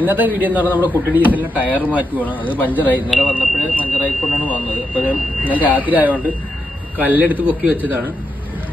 ഇന്നത്തെ വീഡിയോ എന്ന് പറഞ്ഞാൽ നമ്മുടെ കുട്ടി ഡീസലിന്റെ ടയർ മാറ്റുവാണ്. അത് പഞ്ചറായി. ഇന്നലെ വന്നപ്പോഴേ പഞ്ചറായി കൊണ്ടാണ് വന്നത്. അപ്പോൾ ഞാൻ ഇന്നലെ രാത്രി ആയതുകൊണ്ട് കല്ലെടുത്ത് പൊക്കി വെച്ചതാണ്.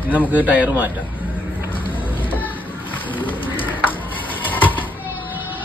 ഇനി നമുക്ക് ടയർ മാറ്റാം.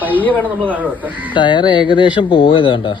പയ്യെ വേണം നമ്മൾ താഴെ വെക്കാം ടയർ ഏകദേശം പോയത് കണ്ടോ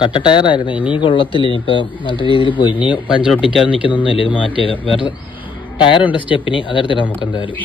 കട്ട ടയർ ആയിരുന്നു. ഇനി കൊള്ളത്തില്ല. ഇനിയിപ്പോൾ നല്ല രീതിയിൽ പോയി. ഇനി പഞ്ചർ ഒട്ടിക്കാൻ നിൽക്കുന്നൊന്നുമില്ല ഇത് മാറ്റിയത് വേറെ ടയറുണ്ട് സ്റ്റെപ്പിന്. അതെടുത്തിട്ട് നമുക്ക് എന്തായാലും.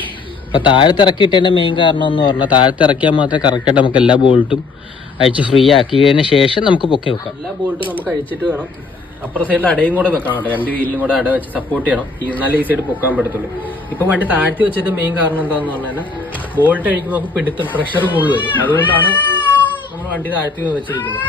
അപ്പോൾ താഴത്ത് ഇറക്കിയിട്ടതിന്റെ മെയിൻ കാരണം എന്ന് പറഞ്ഞാൽ താഴത്ത് ഇറക്കിയാൽ മാത്രമേ കറക്റ്റായിട്ട് നമുക്ക് എല്ലാ ബോൾട്ടും അഴിച്ച് ഫ്രീ ആക്കിയതിന് ശേഷം നമുക്ക് പൊക്കി വെക്കാം. എല്ലാ ബോൾട്ടും നമുക്ക് അഴിച്ചിട്ട് വേണം. അപ്പുറ സൈഡിൽ അടയും കൂടെ വെക്കണം കേട്ടോ. രണ്ട് വീലിലും കൂടെ അട വെച്ച് സപ്പോർട്ട് ചെയ്യണം. ഈ നല്ല ഈ സൈഡ് പൊക്കാൻ പറ്റത്തുള്ളൂ. ഇപ്പോൾ വണ്ടി താഴ്ത്തി വെച്ചതിന്റെ മെയിൻ കാരണം എന്താണെന്ന് പറഞ്ഞാൽ ബോൾട്ട് അഴിക്കുമ്പോൾ നമുക്ക് പിടുത്തം പ്രഷർ കൂടുതൽ വരും. അതുകൊണ്ടാണ് നമ്മൾ വണ്ടി താഴ്ത്തി വെച്ചിരിക്കുന്നത്.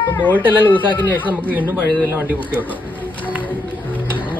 അപ്പോൾ ബോൾട്ട് എല്ലാം ലൂസാക്കിയതിന് ശേഷം നമുക്ക് വീണ്ടും പഴയതെല്ലാം വണ്ടി പൊക്കി വെക്കാം.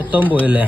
മൊത്തം പോയല്ലേ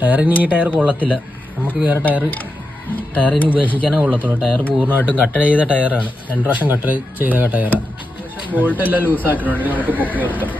ടയർ ഈ ടയർ കൊള്ളത്തില്ല. നമുക്ക് വേറെ ടയർ ടയറിന് ഉപേക്ഷിക്കാനേ കൊള്ളത്തുള്ളൂ ടയർ പൂർണമായിട്ടും കട്ട് ചെയ്ത ടയറാണ്. രണ്ട് പ്രാവശ്യം കട്ട് ചെയ്ത ടയറാണ് ബോൾട്ട് എല്ലാം ലൂസാക്കിയിട്ടുണ്ട് നമുക്ക് പൊക്കി നിർത്താം.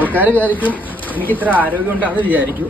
ആൾക്കാർ വിചാരിക്കും എനിക്ക് ഇത്ര ആരോഗ്യം ഉണ്ടാന്ന് വിചാരിക്കും.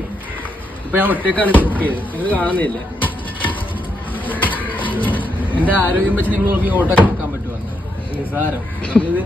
ഇപ്പൊ ഞാൻ ഒറ്റക്കാണ് കുക്ക് ചെയ്തത്. നിങ്ങൾ കാണുന്നില്ല? എന്റെ ആരോഗ്യം വെച്ച് നിങ്ങൾ നോക്കി ഓട്ടോ നോക്കാൻ പറ്റുമോ? നിസ്സാരം. നമ്മളിത്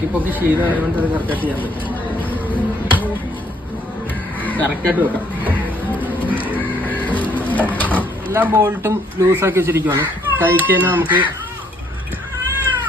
പൊക്കി പൊക്കി ശീലമായതുകൊണ്ട് അത് കറക്റ്റായിട്ട് ചെയ്യാൻ പറ്റും. കറക്റ്റായിട്ട് വെക്കാം. എല്ലാ ബോൾട്ടും ലൂസാക്കി വെച്ചിരിക്കുവാണ്. കൈക്ക് തന്നെ നമുക്ക്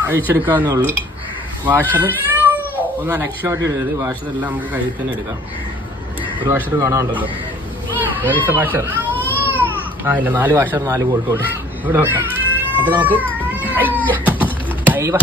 അഴിച്ചെടുക്കാവുന്നേ ഉള്ളൂ. വാഷർ ഒന്ന് അലക്ഷ്യമായിട്ട് ഇടരുത്. വാഷർ എല്ലാം നമുക്ക് കയ്യിൽ തന്നെ എടുക്കാം. ഒരു വാഷർ കാണാനുണ്ടല്ലോ. വാഷർ ആ ഇല്ല നാല് വാഷർ നാല് ബോൾട്ട് കൊണ്ട് ഇവിടെ വെക്കാം. എന്നിട്ട് നമുക്ക് അയ്യ. അയ്യവ.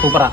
സൂപ്പറാ.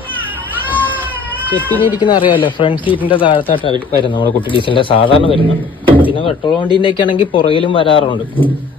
ചെപ്പിനിരിക്കുന്ന അറിയാമല്ലോ ഫ്രണ്ട് സീറ്റിന്റെ താഴത്തായിട്ട് വരുന്നത് നമ്മുടെ കുട്ടി ഡീസലിന്റെ സാധാരണ വരുന്നത്. പിന്നെ പെട്രോൾ വണ്ടീന്റെ ഒക്കെ ആണെങ്കിൽ പുറകിലും വരാറുണ്ട്.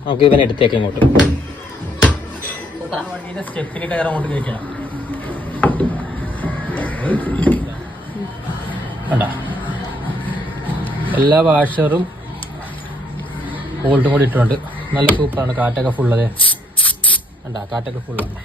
നമുക്ക് ഇവനെ എടുത്തേക്ക് ഇങ്ങോട്ട്. എല്ലാ വാഷറും ബോൾട്ടും കൂടി ഇട്ടുണ്ട് നല്ല സൂപ്പറാണ് കാറ്റൊക്കെ ഫുള്ളതേ കണ്ട? കാറ്റൊക്കെ ഫുള്ളാണ്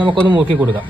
നമുക്കൊന്ന് മുറുക്കി കൊടുക്കാം.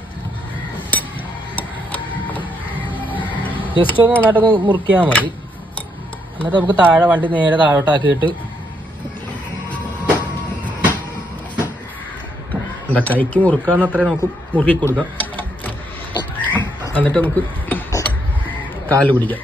ജസ്റ്റ് ഒന്ന് നന്നായിട്ടൊന്ന് മുറുക്കിയാൽ മതി. എന്നിട്ട് നമുക്ക് താഴെ വണ്ടി നേരെ താഴോട്ടാക്കിയിട്ട് എന്താ കൈക്ക് മുറുക്കാന്ന് അത്രയും നമുക്ക് മുറുക്കി കൊടുക്കാം. എന്നിട്ട് നമുക്ക് കാൽ പിടിക്കാം.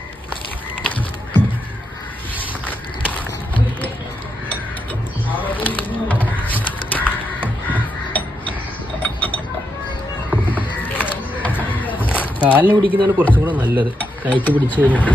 കാലിന് പിടിക്കുന്നതാണ് കുറച്ചും കൂടെ നല്ലത് കഴിച്ചു പിടിച്ചു കഴിഞ്ഞിട്ട്